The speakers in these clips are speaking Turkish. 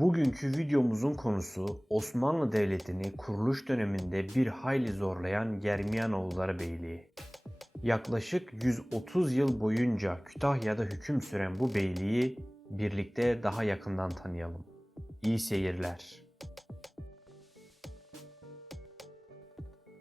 Bugünkü videomuzun konusu Osmanlı Devleti'ni kuruluş döneminde bir hayli zorlayan Germiyanoğulları Beyliği. Yaklaşık 130 yıl boyunca Kütahya'da hüküm süren bu beyliği birlikte daha yakından tanıyalım. İyi seyirler.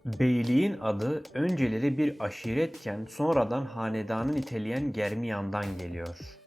Beyliğin adı önceleri bir aşiretken sonradan hanedanı niteleyen Germiyan'dan geliyor.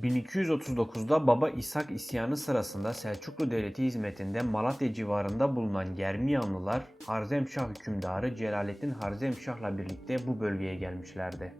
1239'da Baba İshak isyanı sırasında Selçuklu Devleti hizmetinde Malatya civarında bulunan Germiyanlılar Harzemşah hükümdarı Celalettin Harzemşah'la birlikte bu bölgeye gelmişlerdi.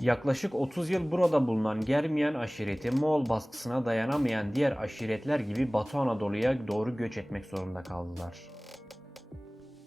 Yaklaşık 30 yıl burada bulunan Germiyan aşireti Moğol baskısına dayanamayan diğer aşiretler gibi Batı Anadolu'ya doğru göç etmek zorunda kaldılar.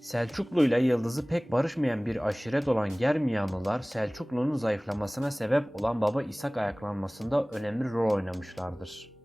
Selçuklu ile yıldızı pek barışmayan bir aşiret olan Germiyanlılar Selçuklu'nun zayıflamasına sebep olan Baba İshak ayaklanmasında önemli rol oynamışlardır.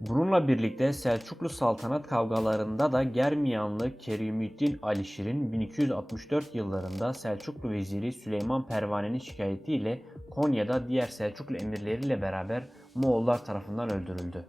Bununla birlikte Selçuklu saltanat kavgalarında da Germiyanlı Kerimüddin Alişir'in 1264 yıllarında Selçuklu veziri Süleyman Pervane'nin şikayetiyle Konya'da diğer Selçuklu emirleriyle beraber Moğollar tarafından öldürüldü.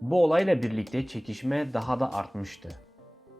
Bu olayla birlikte çekişme daha da artmıştı.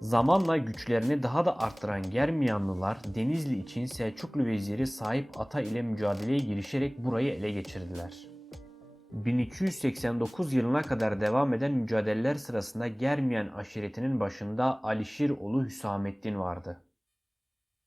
Zamanla güçlerini daha da arttıran Germiyanlılar Denizli için Selçuklu veziri Sahip Ata ile mücadeleye girişerek burayı ele geçirdiler. 1289 yılına kadar devam eden mücadeleler sırasında Germiyan aşiretinin başında Alişir oğlu Hüsamettin vardı.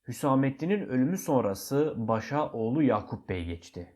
Hüsamettin'in ölümü sonrası başa oğlu Yakup Bey geçti.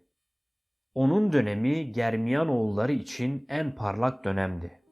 Onun dönemi Germiyan oğulları için en parlak dönemdi.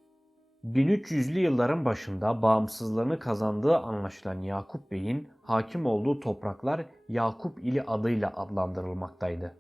1300'lü yılların başında bağımsızlığını kazandığı anlaşılan Yakup Bey'in hakim olduğu topraklar Yakup ili adıyla adlandırılmaktaydı.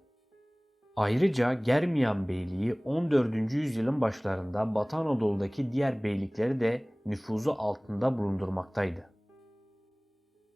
Ayrıca Germiyan Beyliği 14. yüzyılın başlarında Batı Anadolu'daki diğer beylikleri de nüfuzu altında bulundurmaktaydı.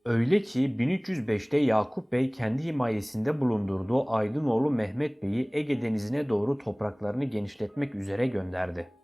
Öyle ki 1305'te Yakup Bey kendi himayesinde bulundurduğu Aydınoğlu Mehmet Bey'i Ege Denizi'ne doğru topraklarını genişletmek üzere gönderdi.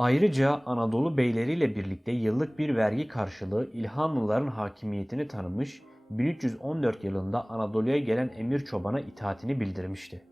Ayrıca Anadolu beyleriyle birlikte yıllık bir vergi karşılığı İlhanlıların hakimiyetini tanımış, 1314 yılında Anadolu'ya gelen emir çobana itaatini bildirmişti.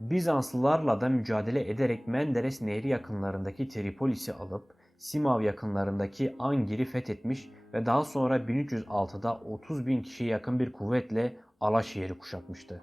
Bizanslılarla da mücadele ederek Menderes Nehri yakınlarındaki Tripolis'i alıp Simav yakınlarındaki Angir'i fethetmiş ve daha sonra 1306'da 30 bin kişiye yakın bir kuvvetle Alaşehir'i kuşatmıştı.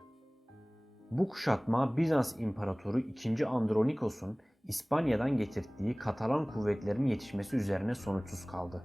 Bu kuşatma Bizans İmparatoru 2. Andronikos'un İspanya'dan getirdiği Katalan kuvvetlerin yetişmesi üzerine sonuçsuz kaldı.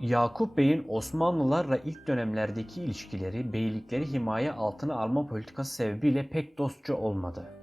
Yakup Bey'in Osmanlılarla ilk dönemlerdeki ilişkileri beylikleri himaye altına alma politikası sebebiyle pek dostça olmadı.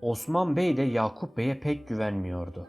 Osman Bey de Yakup Bey'e pek güvenmiyordu.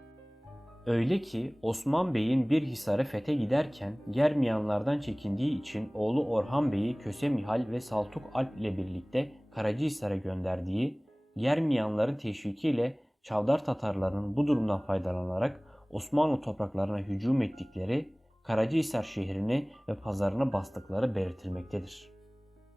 Öyle ki Osman Bey'in bir hisarı fethe giderken Germiyanlardan çekindiği için oğlu Orhan Bey'i Köse Mihal ve Saltuk Alp ile birlikte Karacahisar'a gönderdiği Germiyanların teşvikiyle Çavdar Tatarlarının bu durumdan faydalanarak Osmanlı topraklarına hücum ettikleri Karacahisar şehrini ve pazarını bastıkları belirtilmektedir.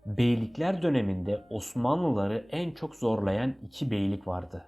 Beylikler döneminde Osmanlıları en çok zorlayan iki beylik vardı.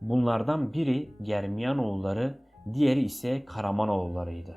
Bunlardan biri Germiyanoğulları, diğeri ise Karamanoğullarıydı.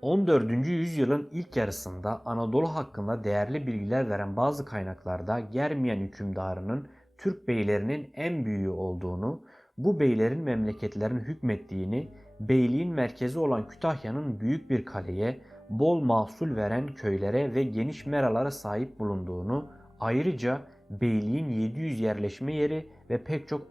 14. yüzyılın ilk yarısında Anadolu hakkında değerli bilgiler veren bazı kaynaklarda Germiyan hükümdarının Türk beylerinin en büyüğü olduğunu, bu beylerin memleketlerin hükmettiğini, beyliğin merkezi olan Kütahya'nın büyük bir kaleye, bol mahsul veren köylere ve geniş meralara sahip bulunduğunu, ayrıca beyliğin 700 yerleşme yeri ve pek çok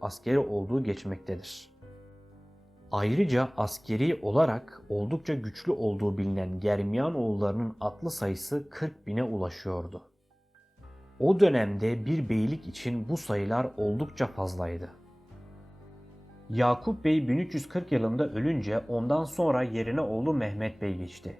askeri olduğu geçmektedir. Ayrıca askeri olarak oldukça güçlü olduğu bilinen Germiyan oğullarının atlı sayısı 40 bine ulaşıyordu. O dönemde bir beylik için bu sayılar oldukça fazlaydı. Yakup Bey 1340 yılında ölünce ondan sonra yerine oğlu Mehmet Bey geçti.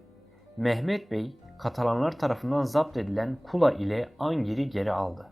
Mehmet Bey Katalanlar tarafından zapt edilen Kula ile Angir'i geri aldı.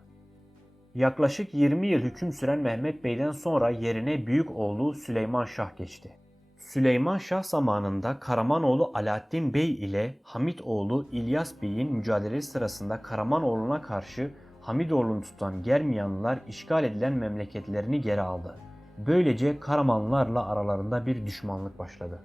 Yaklaşık 20 yıl hüküm süren Mehmet Bey'den sonra yerine büyük oğlu Süleyman Şah geçti. Süleyman Şah zamanında Karamanoğlu Alaaddin Bey ile Hamitoğlu İlyas Bey'in mücadelesi sırasında Karamanoğlu'na karşı Hamidoğlu'nu tutan Germiyanlılar işgal edilen memleketlerini geri aldı. Böylece Karamanlılarla aralarında bir düşmanlık başladı.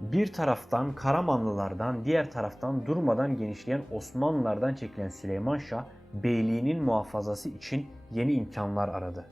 Bir taraftan Karamanlılardan, diğer taraftan durmadan genişleyen Osmanlılardan çekilen Süleyman Şah, beyliğinin muhafazası için yeni imkanlar aradı.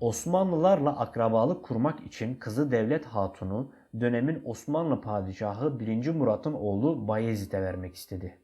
Osmanlılarla akrabalık kurmak için kızı Devlet Hatun'u dönemin Osmanlı padişahı 1. Murat'ın oğlu Bayezid'e vermek istedi.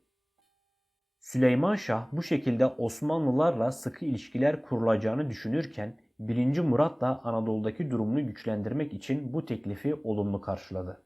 Süleyman Şah bu şekilde Osmanlılarla sıkı ilişkiler kurulacağını düşünürken 1. Murat da Anadolu'daki durumunu güçlendirmek için bu teklifi olumlu karşıladı.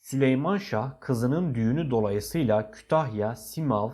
Süleyman Şah kızının düğünü dolayısıyla Kütahya, Simav,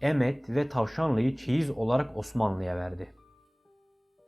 Emet ve Tavşanlı'yı çeyiz olarak Osmanlı'ya verdi.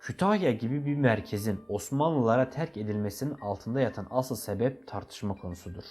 Kütahya gibi bir merkezin Osmanlılara terk edilmesinin altında yatan asıl sebep tartışma konusudur.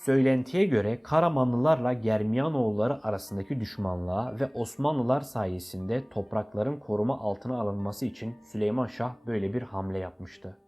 Söylentiye göre Karamanlılarla Germiyanoğulları arasındaki düşmanlığa ve Osmanlılar sayesinde toprakların koruma altına alınması için Süleyman Şah böyle bir hamle yapmıştı.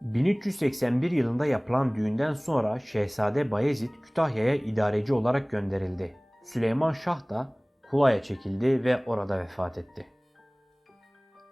1381 yılında yapılan düğünden sonra Şehzade Bayezid Kütahya'ya idareci olarak gönderildi. Süleyman Şah da Kula'ya çekildi ve orada vefat etti.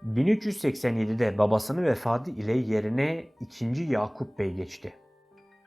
1387'de babasının vefatı ile yerine 2. Yakup Bey geçti.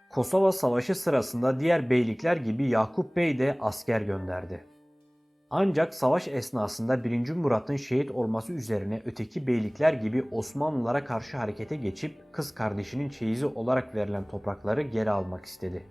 Kosova Savaşı sırasında diğer beylikler gibi Yakup Bey de asker gönderdi. Ancak savaş esnasında 1. Murat'ın şehit olması üzerine öteki beylikler gibi Osmanlılara karşı harekete geçip kız kardeşinin çeyizi olarak verilen toprakları geri almak istedi.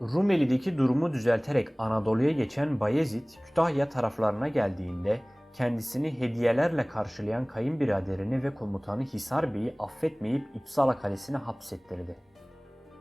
Rumeli'deki durumu düzelterek Anadolu'ya geçen Bayezid, Kütahya taraflarına geldiğinde kendisini hediyelerle karşılayan kayınbiraderini ve komutanı Hisar Bey'i affetmeyip İpsala Kalesi'ne hapsettirdi.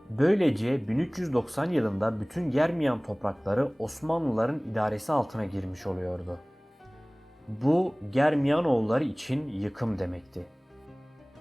Böylece 1390 yılında bütün Germiyan toprakları Osmanlıların idaresi altına girmiş oluyordu. Bu Germiyanoğulları için yıkım demekti.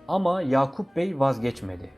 Ama Yakup Bey vazgeçmedi.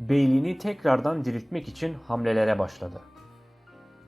Beyliğini tekrardan diriltmek için hamlelere başladı.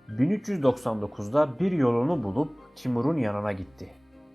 1399'da bir yolunu bulup Timur'un yanına gitti.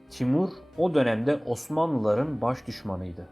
Timur o dönemde Osmanlıların baş düşmanıydı.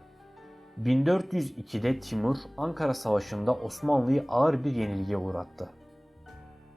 1402'de Timur Ankara Savaşı'nda Osmanlı'yı ağır bir yenilgiye uğrattı.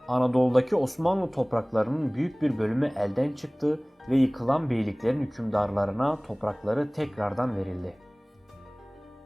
Anadolu'daki Osmanlı topraklarının büyük bir bölümü elden çıktı ve yıkılan beyliklerin hükümdarlarına toprakları tekrardan verildi.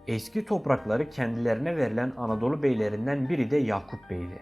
Eski toprakları kendilerine verilen Anadolu beylerinden biri de Yakup Bey'di.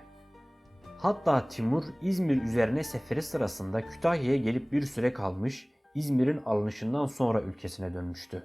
Hatta Timur İzmir üzerine seferi sırasında Kütahya'ya gelip bir süre kalmış, İzmir'in alınışından sonra ülkesine dönmüştü.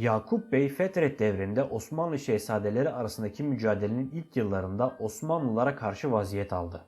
Yakup Bey Fetret devrinde Osmanlı şehzadeleri arasındaki mücadelenin ilk yıllarında Osmanlılara karşı vaziyet aldı.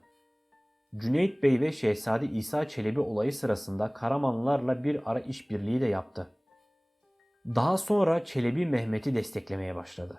Cüneyt Bey ve Şehzade İsa Çelebi olayı sırasında Karamanlılarla bir ara işbirliği de yaptı. Daha sonra Çelebi Mehmet'i desteklemeye başladı.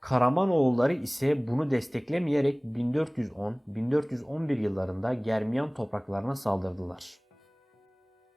Karamanoğulları ise bunu desteklemeyerek 1410-1411 yıllarında Germiyan topraklarına saldırdılar.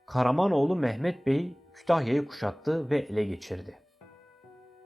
Karamanoğlu Mehmet Bey Kütahya'yı kuşattı ve ele geçirdi.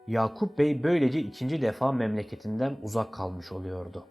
Yakup Bey böylece ikinci defa memleketinden uzak kalmış oluyordu.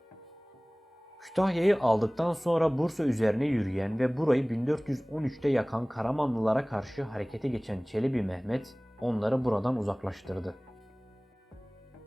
Kütahya'yı aldıktan sonra Bursa üzerine yürüyen ve burayı 1413'te yakan Karamanlılara karşı harekete geçen Çelebi Mehmet onları buradan uzaklaştırdı.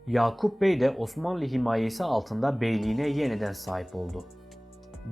Yakup Bey de Osmanlı himayesi altında beyliğine yeniden sahip oldu.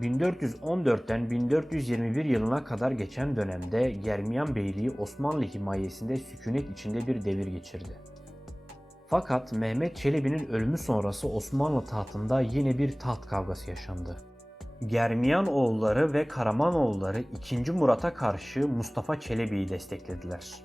1414'ten 1421 yılına kadar geçen dönemde Germiyan Beyliği Osmanlı himayesinde sükunet içinde bir devir geçirdi. Fakat Mehmet Çelebi'nin ölümü sonrası Osmanlı tahtında yine bir taht kavgası yaşandı. Germiyan oğulları ve Karaman oğulları 2. Murat'a karşı Mustafa Çelebi'yi desteklediler.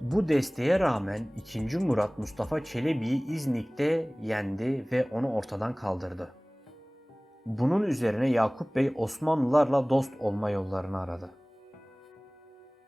Bu desteğe rağmen 2. Murat Mustafa Çelebi'yi İznik'te yendi ve onu ortadan kaldırdı. Bunun üzerine Yakup Bey Osmanlılarla dost olma yollarını aradı.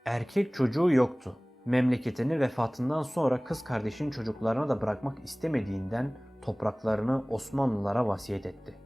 Erkek çocuğu yoktu. Memleketini vefatından sonra kız kardeşin çocuklarına da bırakmak istemediğinden topraklarını Osmanlılara vasiyet etti.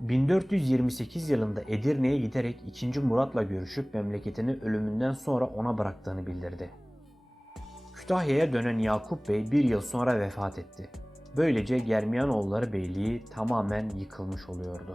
1428 yılında Edirne'ye giderek 2. Murat'la görüşüp memleketini ölümünden sonra ona bıraktığını bildirdi. Kütahya'ya dönen Yakup Bey bir yıl sonra vefat etti. Böylece Germiyanoğulları Beyliği tamamen yıkılmış oluyordu.